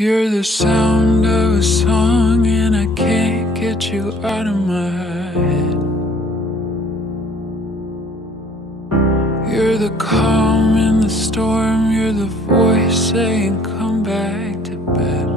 You're the sound of a song, and I can't get you out of my head. You're the calm in the storm, you're the voice saying, Come back to bed.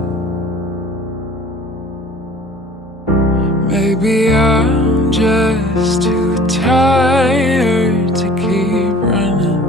Maybe I'm just too tired to keep running.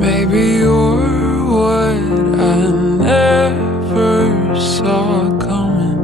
Maybe you're what I never saw coming.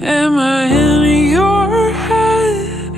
Am I in your head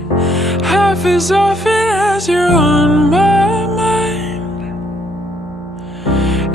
half as often as you're on my mind?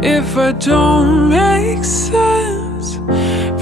If I don't make sense,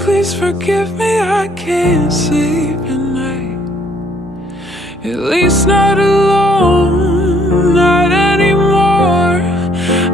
please forgive me, I can't sleep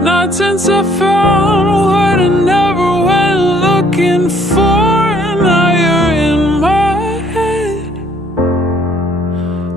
Not since I found what I never went looking for. And now you're in my head.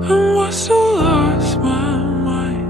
I must have lost my mind.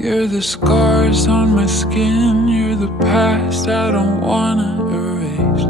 You're the scars on my skin, you're the past I don't wanna erase.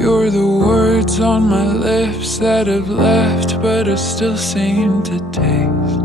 You're the words on my lips that have left, but I still seem to taste.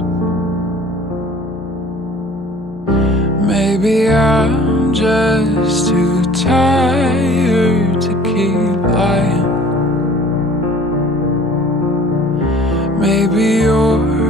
Maybe I'm just too tired to keep lying. Maybe you're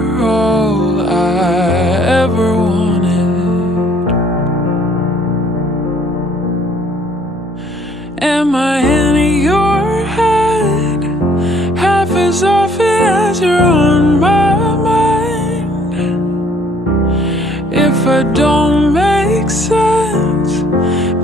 If I don't make sense,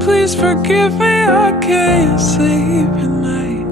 please forgive me, I can't sleep at night.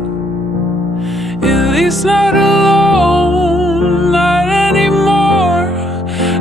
At least not alone, not anymore.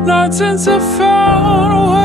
Not since I found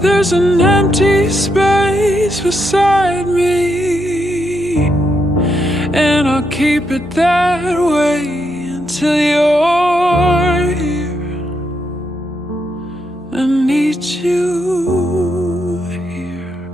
There's an empty space beside me, and I'll keep it that way until you're here. I need you here.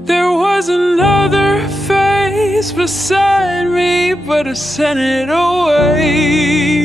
There was another face beside me, but I sent it away.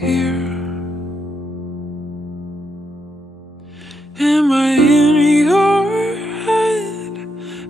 Here. Am I in your head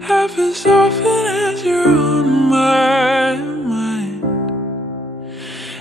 half as often as you're on my mind?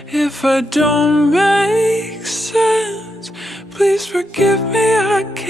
If I don't make sense, please forgive me, I can't